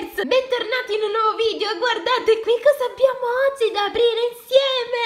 scherzo! Bentornati in un nuovo video, guardate qui cosa abbiamo oggi da aprire insieme!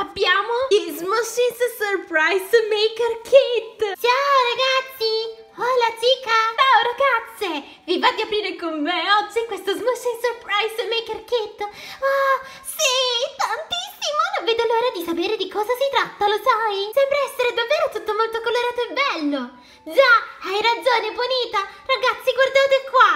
Abbiamo gli Smoshins Surprise Maker Kit! Ciao ragazzi! Hola chica! Ciao ragazze! Vi va di aprire con me oggi questo Smoshing Surprise Maker Kit? Ah, sì, tantissimo! Non vedo l'ora di sapere di cosa si tratta, lo sai? Sembra essere davvero tutto molto colorato e bello! Già, hai ragione, Bonita! Ragazzi, guardate qua!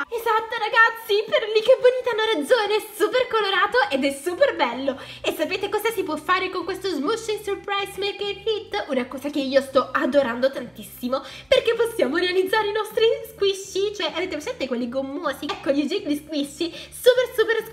Ragazzi! Per lì che Bonita hanno ragione! È super colorato ed è super bello! E sapete cosa si può fare con questo Smoshing Surprise Maker Kit? Una cosa che io sto adorando tantissimo perché possiamo realizzare i nostri squishy, cioè avete presente quelli gommosi? Ecco, gli jiggly squishy, super super e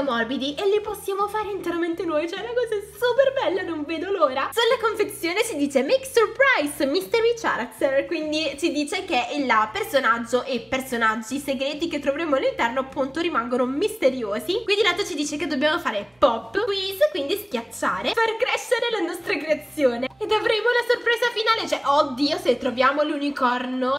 mega morbidi e li possiamo fare interamente noi, cioè la cosa è super bella, non vedo l'ora! Sulla confezione si dice Make Surprise Mystery Character, quindi ci dice che il personaggio e personaggi segreti che troveremo all'interno appunto rimangono misteriosi. Qui di lato ci dice che dobbiamo fare pop, quiz, quindi schiacciare, far crescere la nostra creazione ed avremo la sorpresa finale, cioè oddio se troviamo l'unicorno,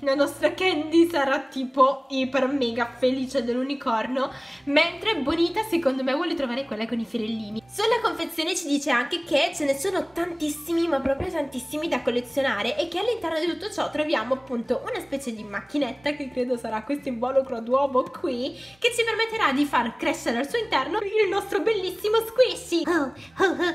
la nostra Candy sarà tipo iper mega felice dell'unicorno, mentre Bonita secondo me vuole trovare quella con i fiorellini. Sulla confezione ci dice anche che ce ne sono tantissimi, ma proprio tantissimi da collezionare e che all'interno di tutto ciò troviamo appunto una specie di macchinetta che credo sarà questo involucro d'uovo qui che ci permetterà di far crescere al suo interno il nostro bellissimo squishy. Oh, oh, oh,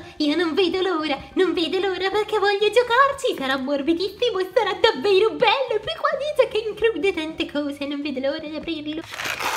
io non vedo l'ora, non vedo l'ora perché voglio giocarci, sarà morbidissimo sarà davvero bello. E poi qua dice che include tante cose, non vedo l'ora di aprirlo.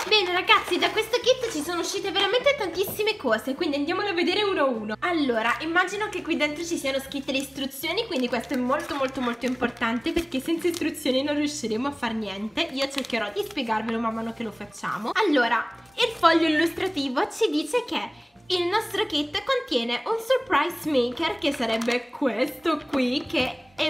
Bene ragazzi, da questo kit ci sono uscite veramente tantissime cose, quindi andiamole a vedere uno a uno. Allora, immagino che qui dentro ci siano scritte le istruzioni, quindi questo è molto molto molto importante perché senza istruzioni non riusciremo a fare niente. Io cercherò di spiegarvelo man mano che lo facciamo. Allora, il foglio illustrativo ci dice che il nostro kit contiene un surprise maker che sarebbe questo qui che è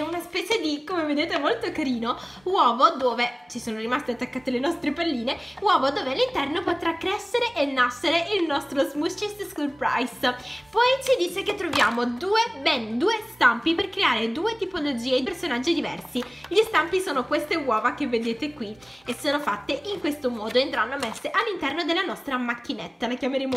una specie di, come vedete molto carino, uovo dove ci sono rimaste attaccate le nostre palline, uovo dove all'interno potrà crescere e nascere il nostro Smooshies Surprise. Poi ci dice che troviamo due, ben due stampi per creare due tipologie di personaggi diversi. Gli stampi sono queste uova che vedete qui e sono fatte in questo modo, andranno messe all'interno della nostra macchinetta, la chiameremo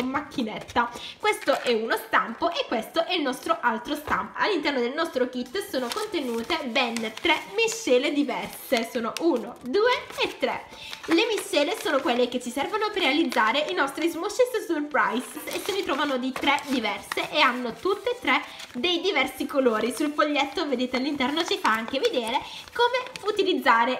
macchinetta. Questo è uno stampo e questo è il nostro altro stampo. All'interno del nostro kit sono contenuti contenute ben tre miscele diverse. Sono 1, 2 e 3. Le miscele sono quelle che ci servono per realizzare i nostri Smooshes Surprise e se ne trovano di tre diverse e hanno tutte e tre dei diversi colori. Sul foglietto, vedete all'interno, ci fa anche vedere come utilizzare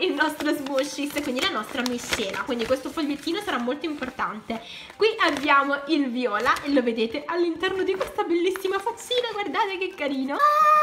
il nostro Smooshes, quindi la nostra miscela. Quindi questo fogliettino sarà molto importante. Qui abbiamo il viola e lo vedete all'interno di questa bellissima faccina, guardate che carino. Ah!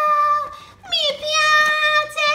Mi piace!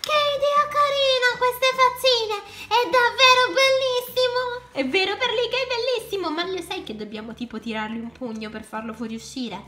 Che idea carina queste faccine! È davvero bellissimo! È vero per lì che è bellissimo, ma lo sai che dobbiamo tipo tirargli un pugno per farlo fuoriuscire?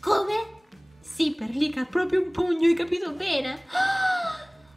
Come? Sì, per lì ha proprio un pugno, hai capito bene?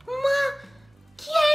Ma chi ha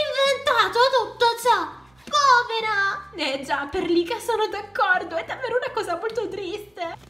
inventato tutto ciò? Povera! Eh già, per lì che sono d'accordo, è davvero una cosa molto triste.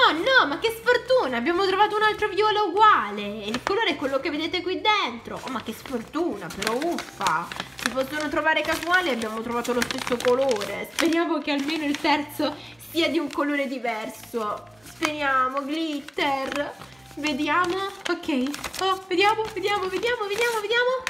Oh no, ma che sfortuna! Abbiamo trovato un altro viola uguale. E il colore è quello che vedete qui dentro. Oh, ma che sfortuna, però uffa. Si possono trovare casuali e abbiamo trovato lo stesso colore. Speriamo che almeno il terzo sia di un colore diverso. Speriamo, glitter. Vediamo. Ok. Oh, vediamo, vediamo, vediamo, vediamo, vediamo.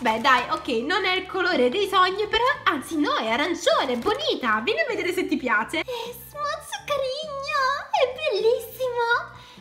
Beh, dai, ok, non è il colore dei sogni, però, anzi, no, è arancione, bonita. Vieni a vedere se ti piace. È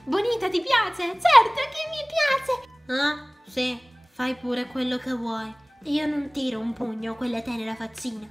Bonita, ti piace? Certo che mi piace. Ah, sì, fai pure quello che vuoi. Io non tiro un pugno a quella tenera faccina.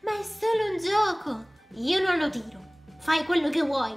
Ma è solo un gioco. Io non lo tiro. Fai quello che vuoi.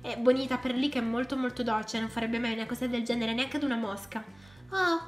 È bonita per lì che è molto molto dolce, non farebbe mai una cosa del genere neanche ad una mosca. Oh,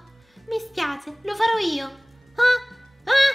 mi spiace, lo farò io. Ah, ah,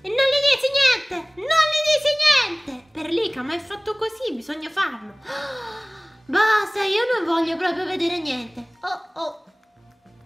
e non gli dici niente, non gli dici niente. Perlica, ma è fatto così, bisogna farlo. Basta, io non voglio proprio vedere niente. Oh, oh.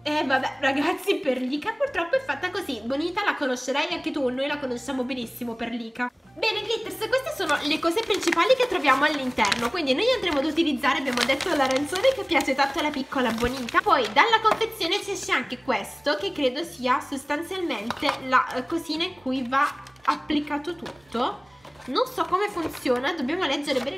Eh vabbè ragazzi Perlica purtroppo è fatta così. Bonita la conoscerai anche tu Noi la conosciamo benissimo Perlica Bene Glitters queste sono le cose principali che troviamo all'interno. Quindi noi andremo ad utilizzare abbiamo detto l'arancione che piace tanto alla piccola Bonita. Poi dalla confezione ci esce anche questo Che credo sia sostanzialmente la eh, cosina in cui va applicato tutto non so come funziona, dobbiamo leggere bene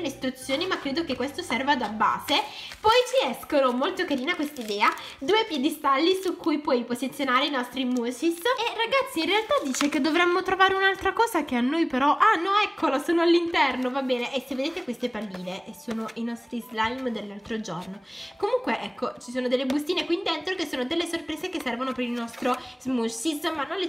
le istruzioni, ma credo che questo serva da base. Poi ci escono, molto carina questa idea, due piedistalli su cui puoi posizionare i nostri musis. E ragazzi, in realtà dice che dovremmo trovare un'altra cosa che a noi però... Ah, no, eccolo, sono all'interno, va bene. E se vedete queste palline, sono i nostri slime dell'altro giorno. Comunque, ecco, ci sono delle bustine qui dentro che sono delle sorprese che servono per il nostro smooshies, ma non le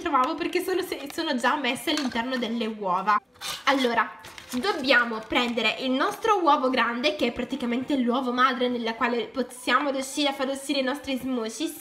trovavo perché sono, sono già messe all'interno delle uova. Allora, dobbiamo prendere il nostro uovo grande che è praticamente l'uovo madre nella quale possiamo riuscire a far uscire i nostri smoothies.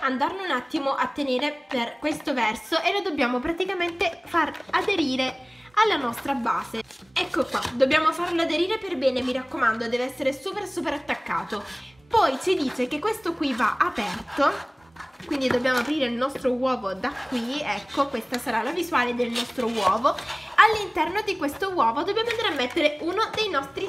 Andarlo un attimo a tenere per questo verso e lo dobbiamo praticamente far aderire alla nostra base. Ecco qua, dobbiamo farlo aderire per bene mi raccomando, deve essere super super attaccato. Poi ci dice che questo qui va aperto quindi dobbiamo aprire il nostro uovo da qui ecco questa sarà la visuale del nostro uovo all'interno di questo uovo dobbiamo andare a mettere uno dei nostri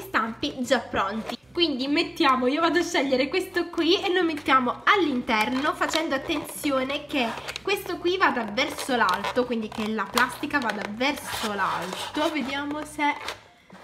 stampi già pronti. Quindi mettiamo, io vado a scegliere questo qui e lo mettiamo all'interno facendo attenzione che questo qui vada verso l'alto quindi che la plastica vada verso l'alto. Vediamo se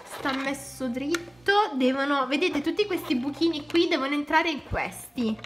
sta messo dritto. Devono, vedete tutti questi buchini qui devono entrare in questi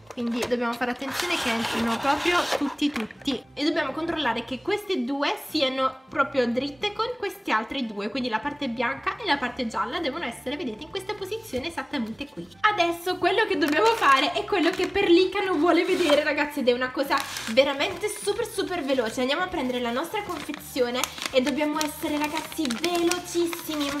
quindi dobbiamo fare attenzione che entrino proprio tutti tutti. E dobbiamo controllare che queste due siano proprio dritte con questi altri due. Quindi la parte bianca e la parte gialla devono essere vedete in questa posizione esattamente qui. Adesso quello che dobbiamo fare è quello che Perlica non vuole vedere ragazzi ed è una cosa veramente super super veloce. Andiamo a prendere la nostra confezione e dobbiamo essere ragazzi velocissimi ma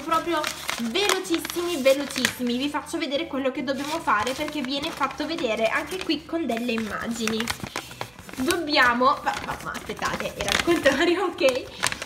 proprio velocissimi velocissimi. Vi faccio vedere quello che dobbiamo fare perché viene fatto vedere. Anche qui con delle immagini. Dobbiamo ma, ma, ma aspettate era il contrario ok?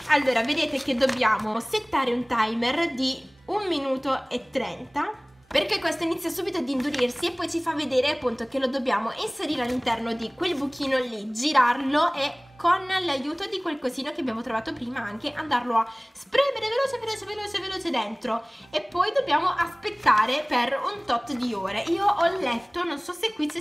Allora vedete che dobbiamo settare un timer di 1 minuto e 30 perché questo inizia subito ad indurirsi e poi ci fa vedere appunto che lo dobbiamo inserire all'interno di quel buchino lì, girarlo e con l'aiuto di quel cosino che abbiamo trovato prima anche andarlo a spremere veloce veloce veloce veloce dentro. E poi dobbiamo aspettare per un tot di ore. Io ho letto non so se qui c'è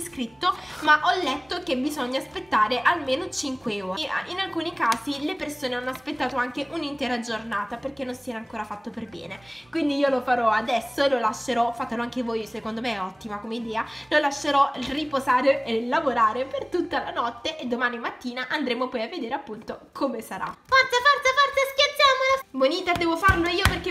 scritto ma ho letto che bisogna aspettare almeno 5 ore. In alcuni casi le persone hanno aspettato anche un'intera giornata perché non si era ancora fatto per bene. Quindi io lo farò adesso e lo lascerò fatelo anche voi secondo me è ottima come idea lo lascerò riposare e lavorare per tutta la notte e domani mattina andremo poi a vedere appunto come sarà. Forza, forza, forza, schiacciamola! Bonita, devo farlo io perché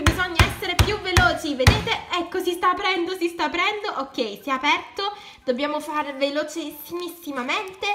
bisogna essere più veloci, vedete? Ecco, si sta aprendo, si sta aprendo. Ok, si è aperto. Dobbiamo fare velocissimamente.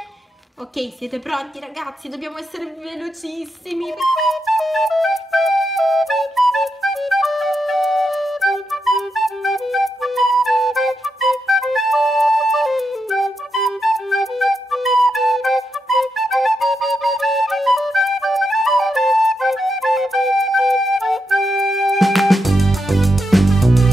Ok, siete pronti ragazzi? Dobbiamo essere velocissimi.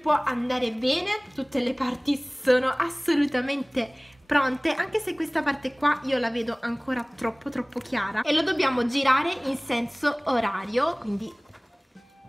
Può andare bene tutte le parti sono assolutamente pronte anche se questa parte qua io la vedo ancora troppo troppo chiara e lo dobbiamo girare in senso orario quindi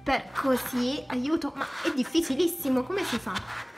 per così aiuto ma è difficilissimo come si fa?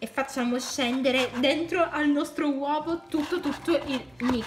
e facciamo scendere dentro al nostro uovo tutto tutto il mix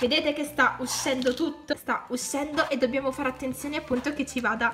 vedete che sta uscendo tutto sta uscendo e dobbiamo fare attenzione appunto che ci vada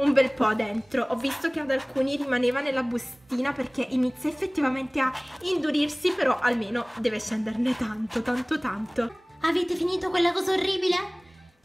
un bel po' dentro ho visto che ad alcuni rimaneva nella bustina perché inizia effettivamente a indurirsi però almeno deve scenderne tanto tanto tanto avete finito quella cosa orribile?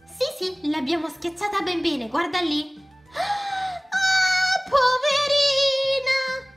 sì sì l'abbiamo schiacciata ben bene guarda lì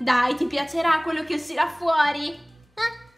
Dai, ti piacerà quello che uscirà fuori?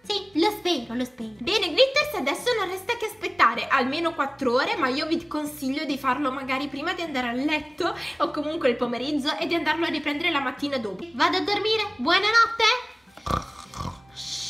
Sì, lo spero, lo spero. Bene, Glitters, adesso non resta che aspettare almeno 4 ore, ma io vi consiglio di farlo magari prima di andare a letto o comunque il pomeriggio e di andarlo a riprendere la mattina dopo. Vado a dormire, buonanotte!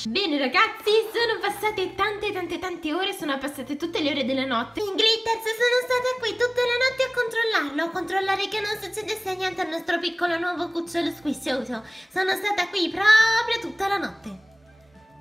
Bene ragazzi, sono passate tante tante tante ore, sono passate tutte le ore della notte. In Glitters sono stata qui tutta la notte a controllarlo, a controllare che non succedesse niente al nostro piccolo nuovo cucciolo squiscioso. Sono stata qui proprio tutta la notte.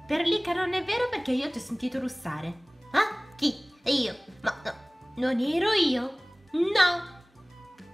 Perlica non è vero perché io ti ho sentito russare. Ah? Chi? Io? Ma no, non ero io? No!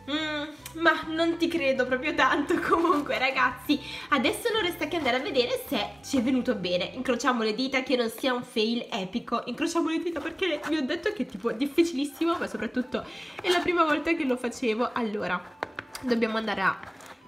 Mm, ma non ti credo proprio tanto comunque ragazzi Adesso non resta che andare a vedere se ci è venuto bene Incrociamo le dita che non sia un fail epico Incrociamo le dita perché vi ho detto che è tipo difficilissimo Ma soprattutto è la prima volta che lo facevo Allora, dobbiamo andare a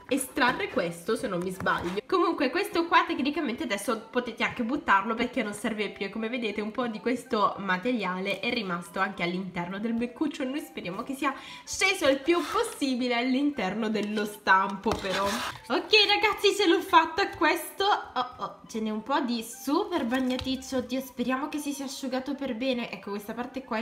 estrarre questo se non mi sbaglio. Comunque questo qua tecnicamente adesso potete anche buttarlo perché non serve più. E come vedete un po' di questo materiale è rimasto anche all'interno del beccuccio noi speriamo che sia sceso il più possibile all'interno dello stampo però. Ok ragazzi ce l'ho fatta questo. Oh oh ce n'è un po' di super bagnaticcio oddio speriamo che si sia asciugato per bene. Ecco questa parte qua è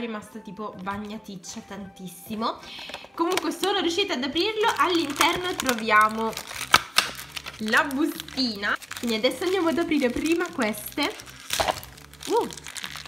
rimasta tipo bagnaticcia tantissimo. Comunque sono riuscita ad aprirlo. All'interno troviamo abbiamo la bustina. Quindi adesso andiamo ad aprire prima queste. Uh,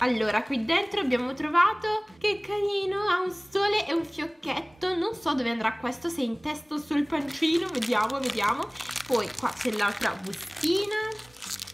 allora qui dentro abbiamo trovato che carino ha un sole e un fiocchetto. Non so dove andrà questo se in testa o sul pancino. Vediamo vediamo. Poi qua c'è l'altra bustina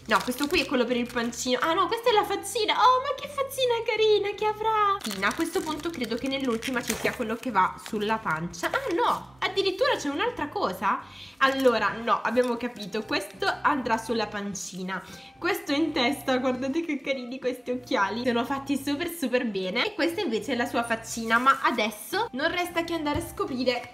No, questo qui è quello per il pancino. Ah no, questa è la fazzina. Oh, ma che fazzina carina che avrà. A questo punto credo che nell'ultima ci sia quello che va sulla pancia. Ah no, addirittura c'è un'altra cosa. Allora, no, abbiamo capito. Questo andrà sulla pancina. Questo in testa, guardate che carini questi occhiali. Sono fatti super super bene. E questa invece è la sua faccina. Ma adesso non resta che andare a scoprire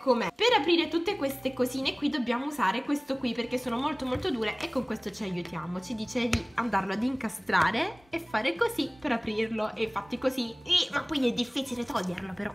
com'è. Per aprire tutte queste cosine qui dobbiamo usare questo qui perché sono molto molto dure e con questo ci aiutiamo. Ci dice di andarlo ad incastrare e fare così per aprirlo. E infatti così ma poi è difficile toglierlo però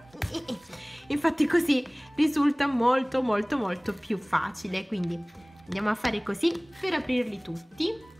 infatti così risulta molto molto molto più facile. Quindi andiamo a fare così per aprirli tutti.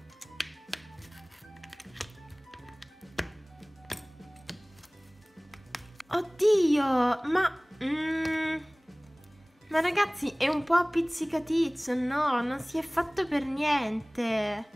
Oddio ma mm, ma ragazzi è un po' appiccicaticcio no non si è fatto per niente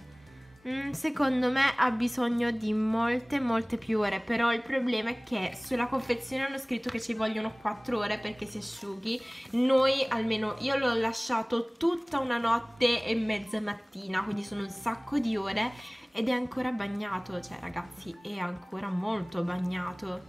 Mm, secondo me ha bisogno di molte molte più ore però il problema è che sulla confezione hanno scritto che ci vogliono 4 ore perché si asciughi noi almeno io l'ho lasciato tutta una notte e mezza mattina quindi sono un sacco di ore ed è ancora bagnato cioè ragazzi è ancora molto bagnato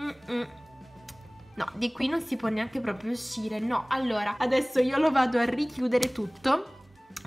mm -mm. No, di qui non si può neanche proprio uscire, no. Allora, adesso io lo vado a richiudere tutto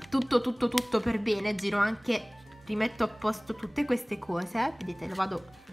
tutto tutto tutto per bene giro anche rimetto a posto tutte queste cose vedete lo vado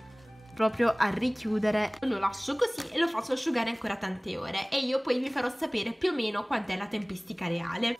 proprio a richiudere. Lo lascio così e lo faccio asciugare ancora tante ore e io poi vi farò sapere più o meno quant'è la tempistica reale.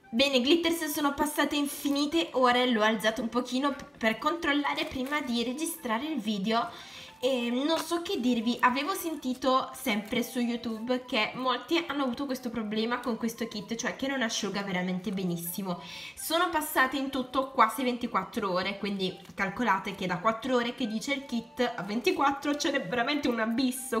Bene, glitters sono passate infinite ore, l'ho alzato un pochino per controllare prima di registrare il video e non so che dirvi, avevo sentito sempre su YouTube che molti hanno avuto questo problema con questo kit, cioè che non asciuga veramente benissimo. Sono passate in tutto quasi 24 ore, quindi calcolate che da 4 ore che dice il kit a 24 ce n'è veramente un abisso,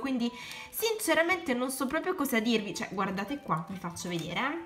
quindi sinceramente non so proprio cosa dirvi, cioè guardate qua, vi faccio vedere, eh?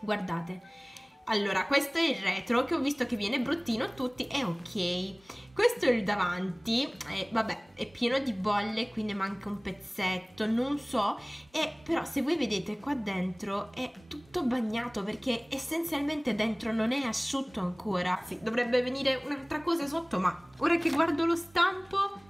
guardate. Allora, questo è il retro che ho visto che viene bruttino a tutti, è ok. Questo è il davanti, e vabbè, è pieno di bolle, quindi manca un pezzetto, non so, e però se voi vedete qua dentro è tutto bagnato perché essenzialmente dentro non è asciutto ancora. Sì, dovrebbe venire un'altra cosa sotto, ma ora che guardo lo stampo...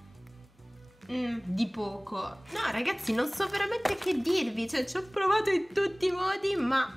Mm, di poco. No, ragazzi, non so veramente che dirvi, cioè ci ho provato in tutti i modi, ma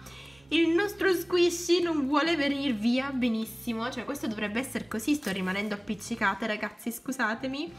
il nostro squishy non vuole venire via benissimo, cioè questo dovrebbe essere così, sto rimanendo appiccicata ragazzi, scusatemi.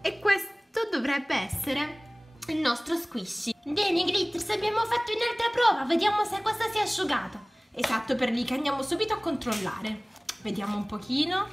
E questo dovrebbe essere il nostro squishy. Bene Glitters, abbiamo fatto un'altra prova, vediamo se questo si è asciugato. Esatto, per lì che andiamo subito a controllare. Vediamo un pochino.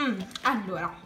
Mm, allora,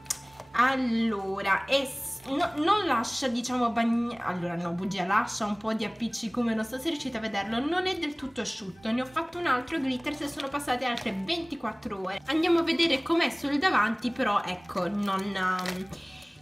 allora, è no, non lascia diciamo bagnare allora no bugia lascia un po' di appiccicume non so se riuscite a vederlo non è del tutto asciutto ne ho fatto un altro glitter se sono passate altre 24 ore. Andiamo a vedere com'è sul davanti però ecco non um,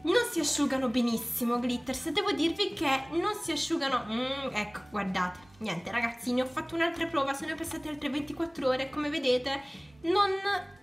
non si asciugano benissimo glitters devo dirvi che non si asciugano mm, ecco guardate niente ragazzi ne ho fatto un'altra prova sono passate altre 24 ore come vedete non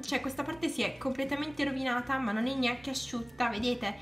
cioè questa parte si è completamente rovinata ma non è neanche asciutta vedete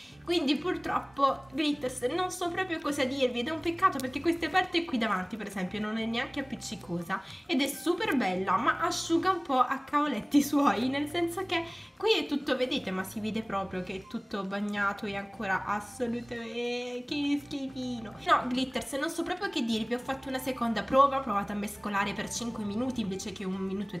quindi purtroppo Glitters non so proprio cosa dirvi ed è un peccato perché questa parte qui davanti per esempio non è neanche appiccicosa ed è super bella ma asciuga un po' a cavoletti suoi nel senso che qui è tutto, vedete, ma si vede proprio che è tutto bagnato e ancora assolutamente... Che schifino. No, glitters, non so proprio che dirvi, ho fatto una seconda prova, ho provato a mescolare per 5 minuti invece che 1 minuto e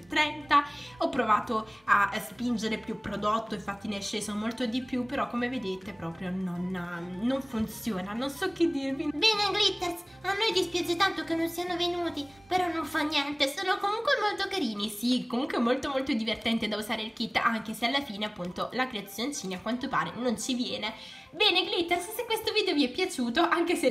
30, ho provato a spingere più prodotto, infatti ne è sceso molto di più, però come vedete proprio non, non funziona, non so che dirvi. Bene, glitters, a noi dispiace tanto che non siano venuti, però non fa niente, sono comunque molto carini. Sì, comunque molto molto divertente da usare il kit, anche se alla fine appunto la creazioncina a quanto pare non ci viene. Bene Glitters, se questo video vi è piaciuto, anche se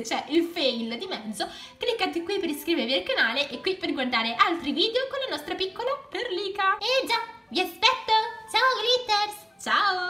c'è il fail di mezzo, cliccate qui per iscrivervi al canale e qui per guardare altri video con la nostra piccola perlica. Eh già, vi aspetto! Ciao Glitters! Ciao!